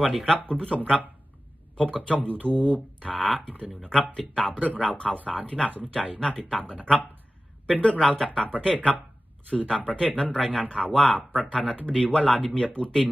สวัสดีครับ คุณผู้ชมครับ พบกับช่อง YouTube ถาอินเทอร์เน็ตนะครับ ติดตามเรื่องราวข่าวสารที่น่าสนใจน่าติดตามกันนะครับ เป็นเรื่องราวจากต่างประเทศครับ สื่อต่างประเทศนั้นรายงานข่าวว่าประธานาธิบดีวลาดิเมียร์ปูติน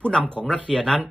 ผู้นำของรัสเซียนั้น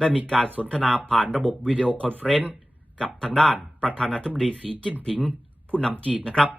ได้มีการสนทนาผ่านระบบวิดีโอคอนเฟรนซ์กับทางด้านประธานาธิบดีสีจิ้นผิง ผู้นำจีนนะครับ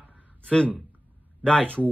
ซึ่งได้ชู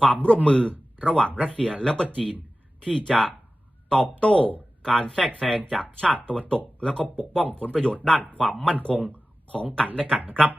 ความร่วมมือระหว่างรัสเซียแล้วก็จีน ที่จะตอบโต้ การแทรกแซงจากชาติตะวันตก แล้วก็ปกป้องผลประโยชน์ด้านความมั่นคงของกันและกันนะครับ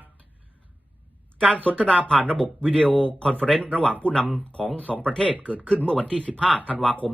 การสนทนาผ่านระบบวิดีโอคอนเฟอเรนซ์ระหว่างผู้นำของสองประเทศเกิดขึ้นเมื่อวันที่ 15 ธันวาคม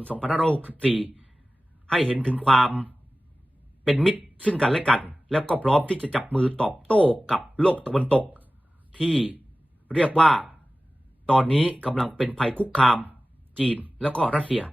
2564 ให้เห็นถึงความเป็นมิตรซึ่งกันและกัน แล้วก็พร้อมที่จะจับมือตอบโต้กับโลกตะวันตก ที่เรียกว่าตอนนี้กำลังเป็นภัยคุกคามจีนแล้วก็รัสเซีย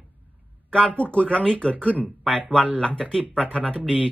การพูดคุยครั้งนี้เกิดขึ้น 8 วันหลังจากที่ประธานาธิบดี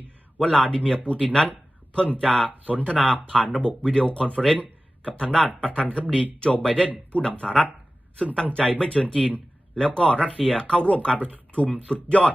วลาดิเมียร์ปูตินนั้น เพิ่งจะสนทนาผ่านระบบวิดีโอคอนเฟอเรนซ์กับทางด้านประธานาธิบดีโจไบเดนผู้นำสหรัฐ ซึ่งตั้งใจไม่เชิญจีน แล้วก็รัสเซียเข้าร่วมการประชุมสุดยอด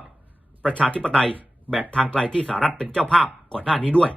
ประชาธิปไตยแบบทางไกลที่สหรัฐเป็นเจ้าภาพก่อนหน้านี้ด้วย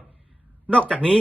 นอกจากนี้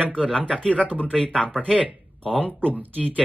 ยังเกิดหลังจากที่รัฐมนตรีต่างประเทศของกลุ่ม G7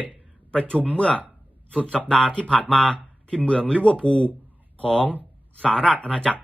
ประชุมเมื่อสุดสัปดาห์ที่ผ่านมาที่เมืองลิเวอร์พูล ของสหราชอาณาจักร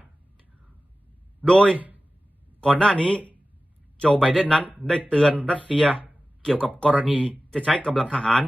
โดยก่อนหน้านี้โจไบเดนนั้นได้เตือนรัสเซียเกี่ยวกับกรณีจะใช้กำลังทหาร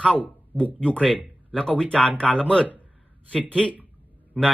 เข้าบุกยูเครน แล้วก็วิจารณ์การละเมิด สิทธิใน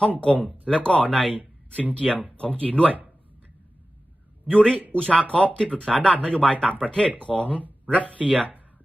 ฮ่องกงแล้วก็ในซินเจียงของจีนด้วย ยูริอุชาคอฟที่ปรึกษาด้านนโยบายต่างประเทศของรัสเซีย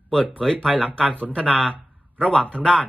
เปิดเผยภายหลังการสนทนาระหว่างทางด้าน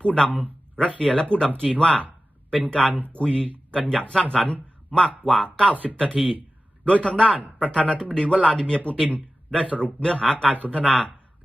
ผู้นำ รัสเซียและผู้นำจีนว่า เป็นการคุยกันอย่างสร้างสรรค์มากกว่า 90 นาที โดยทางด้านประธานาธิบดีวลาดิเมียร์ปูติน ได้สรุปเนื้อหาการสนทนา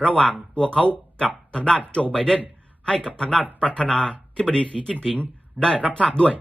ระหว่างตัวเขากับทางด้านโจไบเดนให้กับทางด้านประธานาธิบดีสีจิ้นผิงได้รับทราบด้วย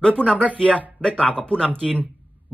โดยผู้นำรัสเซียได้กล่าวกับผู้นำจีน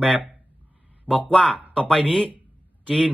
แบบ บอกว่าต่อไปนี้จีน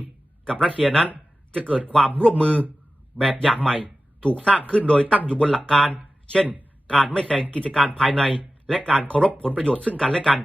กับรัสเซียนั้นจะเกิดความร่วมมือแบบอย่างใหม่ ถูกสร้างขึ้นโดยตั้งอยู่บนหลักการ เช่น การไม่แซงกิจการภายใน และการเคารพผลประโยชน์ซึ่งกันและกัน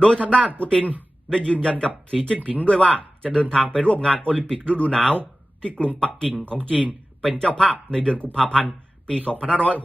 โดยทางด้านปูตินได้ยืนยันกับสีจิ้นผิงด้วยว่าจะเดินทางไปร่วมงานโอลิมปิกฤดูหนาว ที่กรุงปักกิ่งของจีน เป็นเจ้าภาพในเดือนกุมภาพันธ์ ปี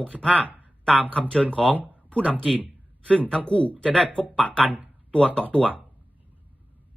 2565 ตามคำเชิญของผู้นำจีน ซึ่งทั้งคู่จะได้พบปะกันตัวต่อตัว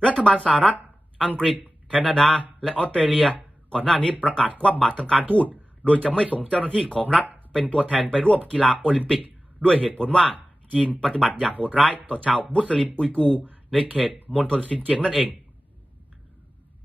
รัฐบาลสหรัฐ อังกฤษ แคนาดา และออสเตรเลีย ก่อนหน้านี้ประกาศคว่ำบาตรทางการทูต โดยจะไม่ส่งเจ้าหน้าที่ของรัฐ เป็นตัวแทนไปร่วมกีฬาโอลิมปิก ด้วยเหตุผลว่าจีนปฏิบัติอย่างโหดร้ายต่อชาวมุสลิมอุยกู ในเขตมณฑลซินเจียงนั่นเอง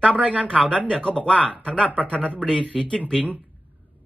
ตามรายงานข่าวนั้นเนี่ยเขาบอกว่าทางด้านประธานาธิบดีสีจิ้นผิง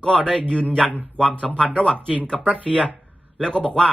ก็ได้ยืนยันความสัมพันธ์ระหว่างจีนกับรัสเซีย แล้วก็บอกว่า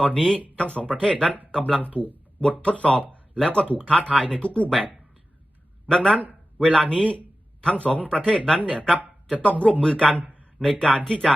ตอนนี้ทั้งสองประเทศนั้นกำลังถูกบททดสอบ แล้วก็ถูกท้าทายในทุกรูปแบบ ดังนั้นเวลานี้ ทั้งสองประเทศนั้นเนี่ยครับจะต้องร่วมมือกันในการที่จะ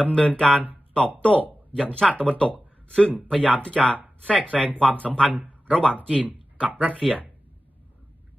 ดำเนินการตอบโต้อย่างชาติตะวันตก ซึ่งพยายามที่จะแทรกแซงความสัมพันธ์ระหว่างจีนกับรัสเซีย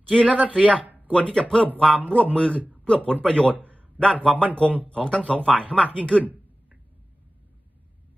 จีนและรัสเซียควรที่จะเพิ่มความร่วมมือเพื่อผลประโยชน์ ด้านความมั่นคงของทั้งสองฝ่ายให้มากยิ่งขึ้น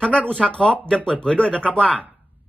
ทางด้านอุชาคอฟยังเปิดเผยด้วยนะครับว่า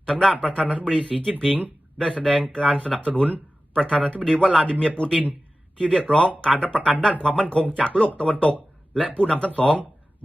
ทางด้านประธานาธิบดีสีจิ้นผิง ได้แสดงการสนับสนุนประธานาธิบดีวลาดิเมียร์ปูติน ที่เรียกร้องการรับประกันด้านความมั่นคงจากโลกตะวันตก และผู้นำทั้งสอง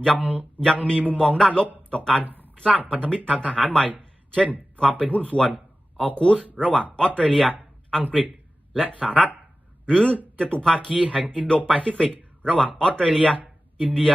ยังยังมีมุมมองด้านลบต่อการสร้างพันธมิตรทางทหารใหม่ เช่น ความเป็นหุ้นส่วนออคูสระหว่างออสเตรเลีย อังกฤษ และสหรัฐ หรือจตุภาคีแห่งอินโดแปซิฟิก ระหว่างออสเตรเลีย อินเดีย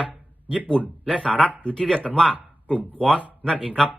ญี่ปุ่น และสหรัฐหรือที่เรียกกันว่ากลุ่มควอสนั่นเองครับ